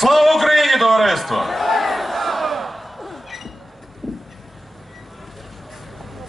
Слава Україні, товариство!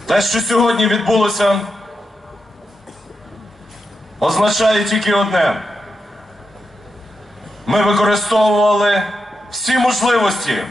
Те, що сьогодні відбулося, означає тільки одне. Ми використовували всі можливості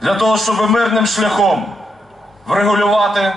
для того, щоб мирним шляхом врегулювати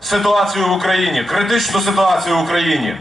ситуацію в Україні, критичну ситуацію в Україні,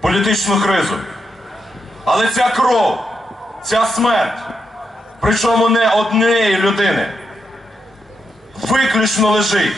політичну кризу. Але ця кров, ця смерть, причому не однієї людини, виключно лежить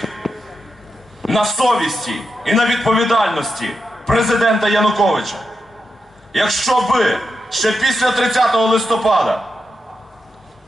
на совісті і на відповідальності президента Януковича. Якщо би ще після 30 листопада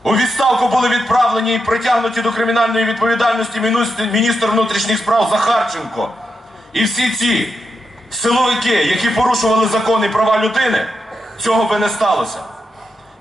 у відставку були відправлені і притягнуті до кримінальної відповідальності міністр- внутрішніх справ Захарченко і всі ці силовики, які порушували закони права людини, цього би не сталося.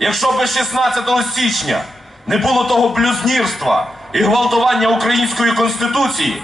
Якщо би 16 січня не було того блюзнірства і гвалтування української конституції,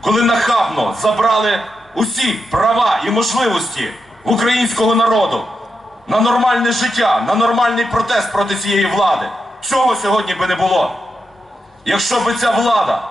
коли нахабно забрали усі права і можливості українського народу на нормальне життя, на нормальний протест проти цієї влади, цього сьогодні би не було. Якщо би ця влада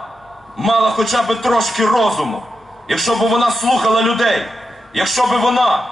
мала хоча б трошки розуму, якщо б вона слухала людей, якщо б вона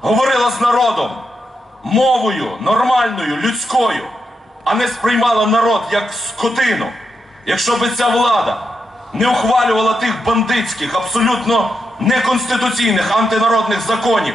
говорила з народом мовою нормальною, людською, а не сприймала народ як скотину, якщо б ця влада не ухвалювала тих бандитських, абсолютно неконституційних антинародних законів,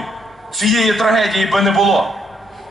цієї трагедії би не було.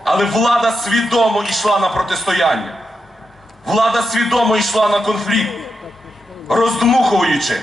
Але влада свідомо йшла на протистояння. Влада свідомо йшла на конфлікт, роздмухуючи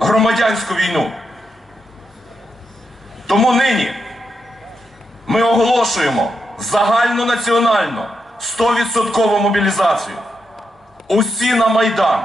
громадянську війну. Тому нині ми оголошуємо загальнонаціональну 100% мобілізацію. Усі на Майдан.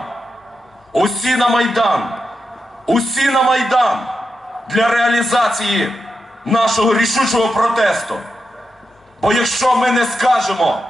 Усі на Майдан. Усі на Майдан для реалізації нашого рішучого протесту. Бо якщо ми не скажемо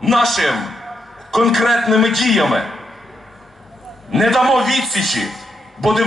нашим конкретними діями, не дамо відсічі, буде,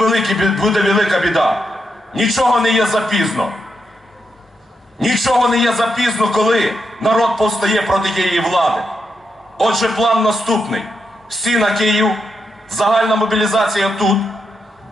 велика біда. Нічого не є запізно. Нічого не є запізно, коли народ повстає проти тієї влади. Отже, план наступний: всі на Київ, загальна мобілізація тут.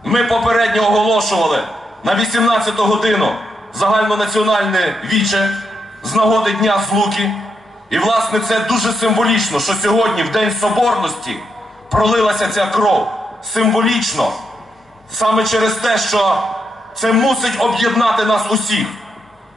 Ми попередньо оголошували на 18 годину загальнонаціональне віче з нагоди Дня Злуки. І, власне, це дуже символічно, що сьогодні, в День Соборності, пролилася ця кров. Символічно. Саме через те, що це мусить об'єднати нас усіх.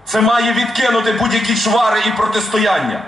Це має відкинути будь-які чвари і протистояння.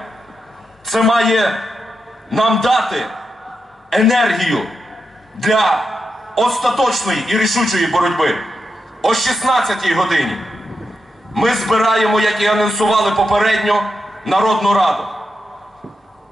Це має нам дати енергію для остаточної і рішучої боротьби. О 16-й годині ми збираємо, як і анонсували попередньо, Народну Раду.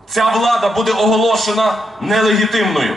Ця влада буде оголошена нелегітимною.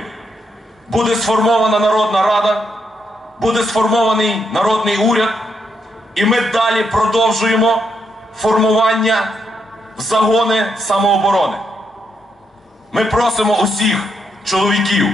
Буде сформована Народна Рада, буде сформований народний уряд, і ми далі продовжуємо формування загони самооборони. Ми просимо усіх чоловіків,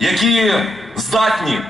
які здатні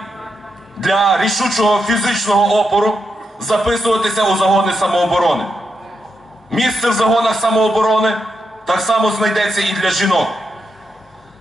для рішучого фізичного опору записуватися у загони самооборони. Місце в загонах самооборони так само знайдеться і для жінок.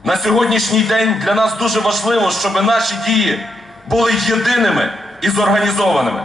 На сьогоднішній день для нас дуже важливо, щоб наші дії були єдиними і зорганізованими,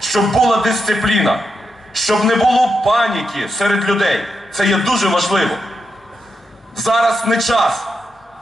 щоб була дисципліна, щоб не було паніки серед людей. Це є дуже важливо. Зараз не час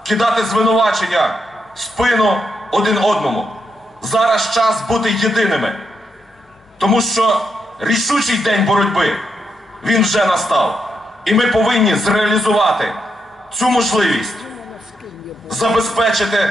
кидати звинувачення спину один одному. Зараз час бути єдиними. Тому що рішучий день боротьби він вже настав. І ми повинні зреалізувати цю можливість забезпечити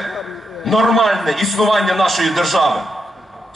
нормальне існування нашої держави.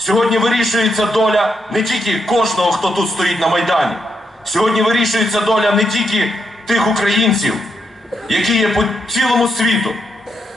Сьогодні вирішується доля не тільки кожного, хто тут стоїть на Майдані. Сьогодні вирішується доля не тільки тих українців, які є по цілому світу.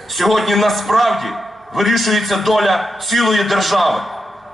Сьогодні насправді вирішується доля цілої держави,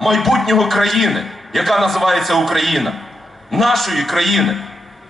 майбутнього країни, яка називається Україна, нашої країни,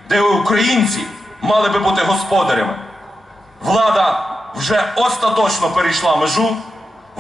де українці мали би бути господарями. Влада вже остаточно перейшла межу.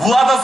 Влада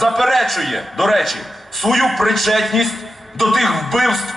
заперечує, до речі, свою причетність до тих вбивств.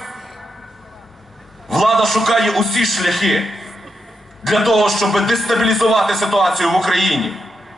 Влада шукає усі шляхи для того, щоб дестабілізувати ситуацію в Україні.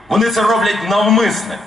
Вони це роблять навмисне.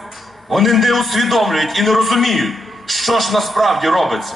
Вони не усвідомлюють і не розуміють, що ж насправді робиться.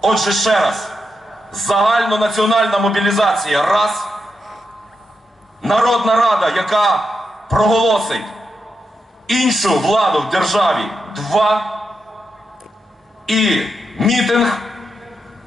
Отже, ще раз, загальнонаціональна мобілізація раз, Народна Рада, яка проголосить іншу владу в державі два, і мітинг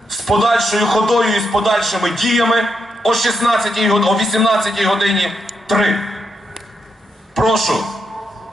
з подальшою ходою і з подальшими діями о 16 год- о 18 годині 3. Прошу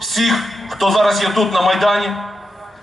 всіх, хто зараз є тут на Майдані,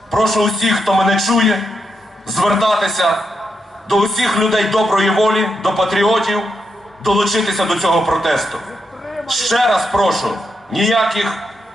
прошу усіх, хто мене чує, звертатися до усіх людей доброї волі, до патріотів, долучитися до цього протесту. Ще раз прошу, ніяких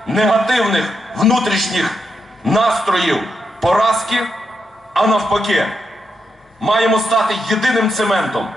негативних внутрішніх настроїв поразки, а навпаки, маємо стати єдиним цементом,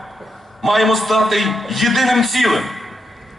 маємо стати єдиним цілим,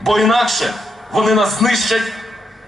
бо інакше вони нас знищать,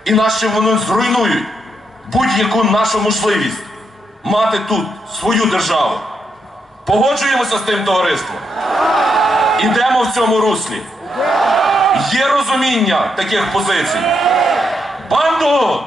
інакше вони зруйнують будь-яку нашу можливість мати тут свою державу. Погоджуємося з тим товариством? Ідемо в цьому руслі. Є розуміння таких позицій. Банду!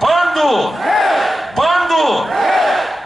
Банду! Банду!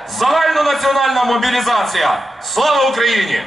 Загальнонаціональна мобілізація! Слава Україні!